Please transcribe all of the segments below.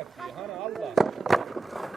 يكفي هنا الله.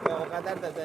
يا قدر ده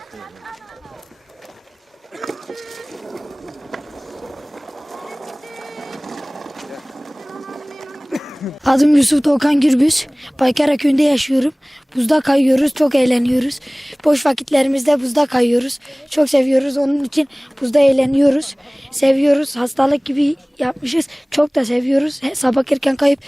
Adım Yusuf Doğukan Gürbüz. Baykara köyünde yaşıyorum. Buzda kayıyoruz, çok eğleniyoruz. Boş vakitlerimizde buzda kayıyoruz. Çok seviyoruz. Onun için buzda eğleniyoruz. Seviyoruz. Hastalık gibi yapmışız. Çok da seviyoruz. Sabah erken kayıp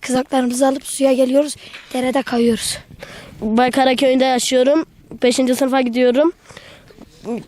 kızaklarımızı alıp suya geliyoruz. Derede kayıyoruz. Baykara köyünde yaşıyorum. 5. sınıfa gidiyorum.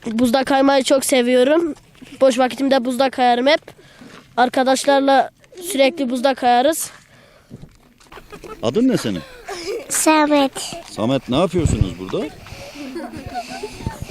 Buzda kaymayı çok seviyorum. Boş vakitimde buzda kayarım hep. Arkadaşlarla sürekli buzda kayarız. Adın ne senin? Samet. Samet ne yapıyorsunuz burada?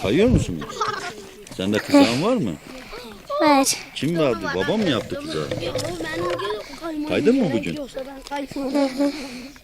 Kayıyor musunuz? Sende kızağın var mı? Var. Kim vardı? Babam mı yaptı kızağı? Kaydın mı bugün?